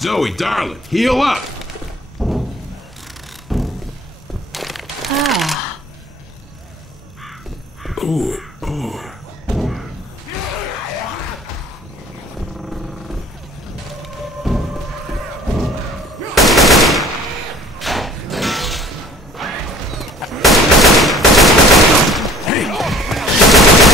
Zoey, darling, heal up.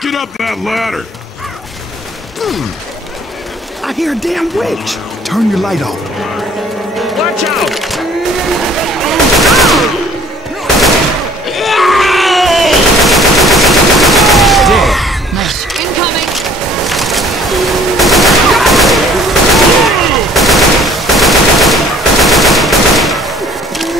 Get up that ladder. Hmm. I hear a damn witch. Turn your light off. Watch out!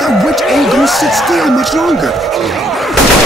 That witch ain't gonna sit still much longer.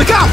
Look out!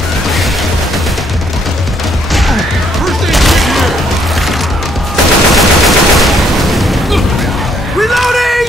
First aid kit here! Reloading!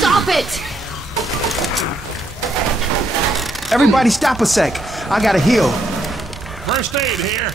Stop it! Everybody stop a sec. I gotta heal. First aid here.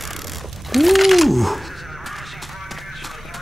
Ooh.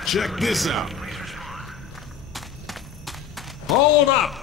Check this out. Hold up!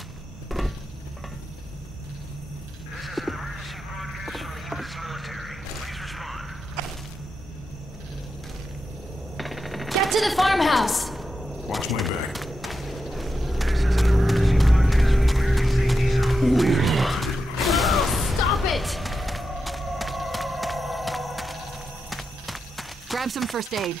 Grab some first aid.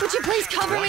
Would you please cover me?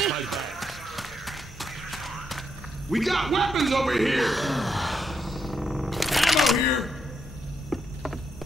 We got weapons over here! Ammo here!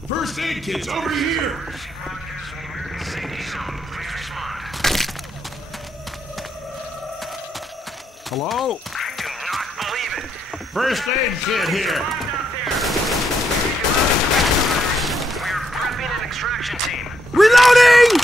First aid kits over here! Hello? I do not believe it! First aid kit here. Reloading!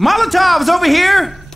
Molotovs over here!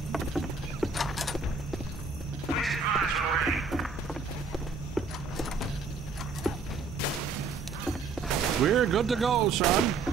good to go, son.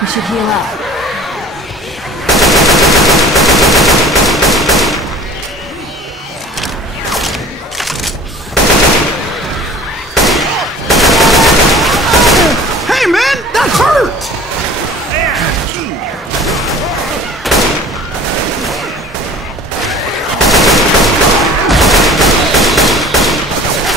We should heal up.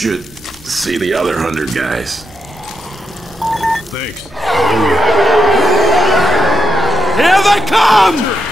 should see the other hundred guys. Thanks. Here they come!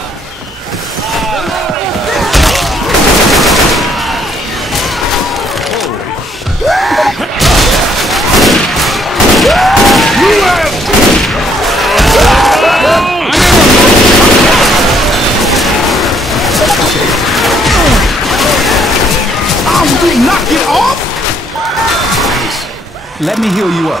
Let me heal you up.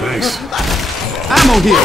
Thanks. Ammo here.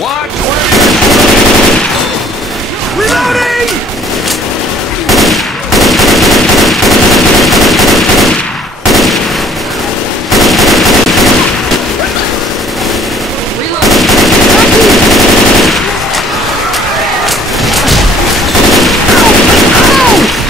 Watch where Reloading! Reloading.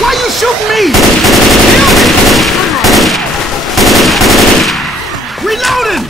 Why you shooting me? Reloading!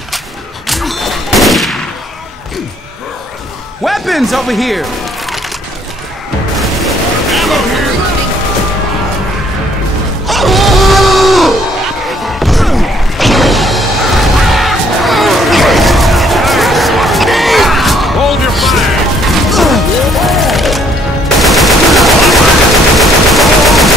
Weapons over here.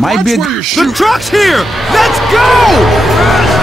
Hey, Might Watch be. where you're The truck's here! Let's go!